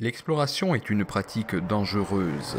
L'exploration est une pratique dangereuse,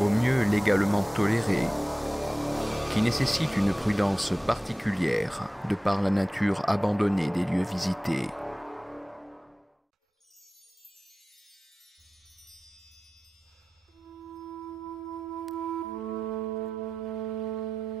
au mieux légalement tolérée, qui nécessite une prudence particulière de par la nature abandonnée des lieux visités.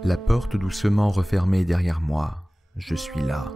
La porte doucement refermée derrière moi, je suis là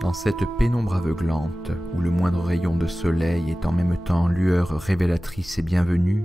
dans cette pénombre aveuglante où le moindre rayon de soleil est en même temps lueur révélatrice et bienvenue,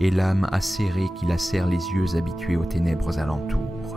et l'âme acérée qui lacère les yeux habitués aux ténèbres alentours.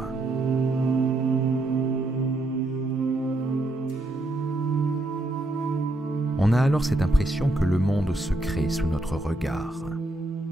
On a alors cette impression que le monde se crée sous notre regard,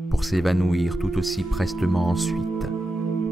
pour s'évanouir tout aussi prestement ensuite,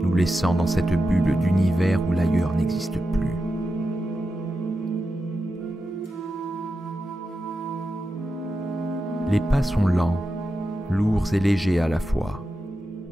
nous laissant dans cette bulle d'univers où l'ailleurs n'existe plus. Les pas sont lents, lourds et légers à la fois,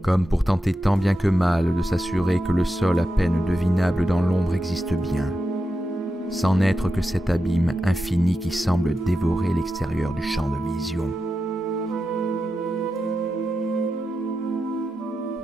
comme pour tenter tant bien que mal de s'assurer que le sol à peine devinable dans l'ombre existe bien, sans n'être que cet abîme infini qui semble dévorer l'extérieur du champ de vision.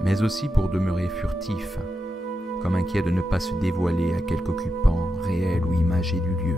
Mais aussi pour demeurer furtif, comme inquiet de ne pas se dévoiler à quelque occupant réel ou imagé du lieu,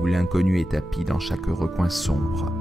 où l'inconnu est tapis dans chaque recoin sombre,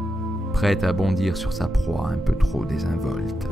prête à bondir sur sa proie un peu trop désinvolte.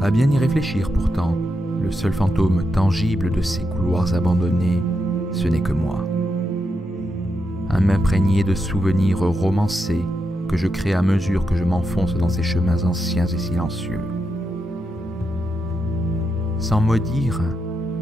À bien y réfléchir pourtant, le seul fantôme tangible de ces couloirs abandonnés, ce n'est que moi. Un imprégné de souvenirs romancés que je crée à mesure que je m'enfonce dans ces chemins anciens et silencieux. Sans maudire,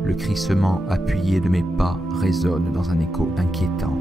le crissement appuyé de mes pas résonne dans un écho inquiétant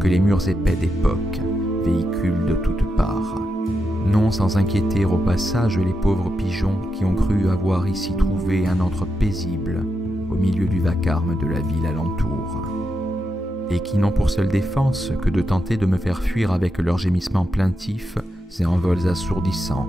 que les murs épais d'époque véhiculent de toutes parts. Non sans inquiéter au passage les pauvres pigeons qui ont cru avoir ici trouvé un antre paisible au milieu du vacarme de la ville alentour, et qui n'ont pour seule défense que de tenter de me faire fuir avec leurs gémissements plaintifs et envols assourdissants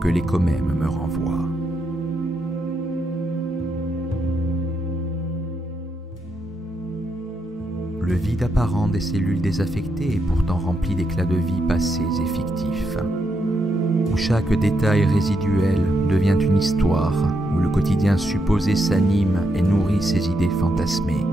que l'écho même me renvoie. Le vide apparent des cellules désaffectées est pourtant rempli d'éclats de vie passés et fictifs, où chaque détail résiduel devient une histoire, où le quotidien supposé s'anime et nourrit ses idées fantasmées.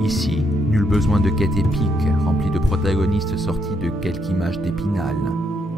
Ici, nul besoin de quête épique remplie de protagonistes sortis de quelque image d'épinal,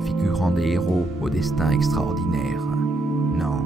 figurant des héros au destin extraordinaire. Non,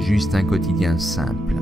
juste un quotidien simple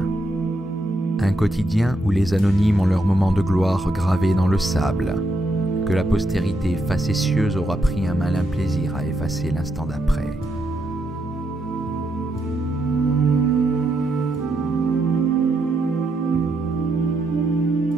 un quotidien où les anonymes ont leur moment de gloire gravé dans le sable, que la postérité facétieuse aura pris un malin plaisir à effacer l'instant d'après.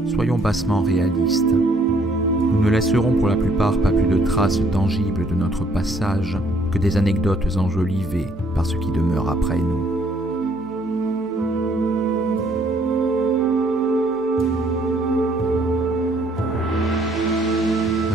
Soyons bassement réalistes. Nous ne laisserons pour la plupart pas plus de traces tangibles de notre passage que des anecdotes enjolivées par ce qui demeure après nous.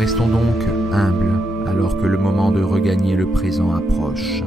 Restons donc humbles alors que le moment de regagner le présent approche.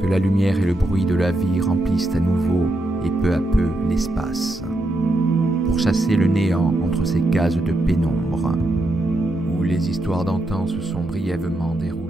Que la lumière et le bruit de la vie remplissent à nouveau et peu à peu l'espace, pour chasser le néant entre ces cases de pénombre, où les histoires d'antan se sont brièvement déroulées.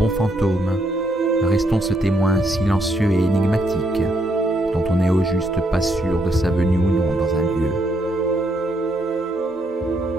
Bon fantôme, restons ce témoin silencieux et énigmatique, dont on n'est au juste pas sûr de sa venue ou non dans un lieu.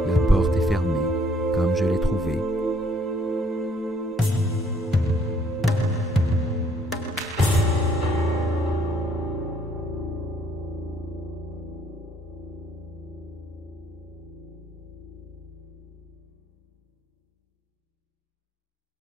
La porte est fermée, comme je l'ai trouvée,